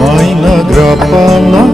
May nagrapana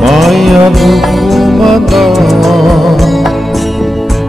May adukumana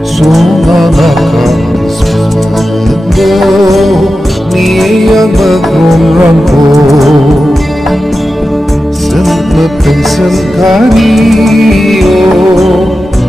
Sunanakasmado Niya magumrampo Sempeteng sengkariyo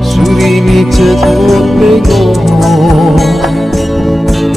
Surini cetot bego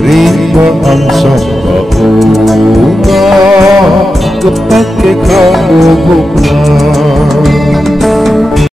Rimba ang ikaw bugok na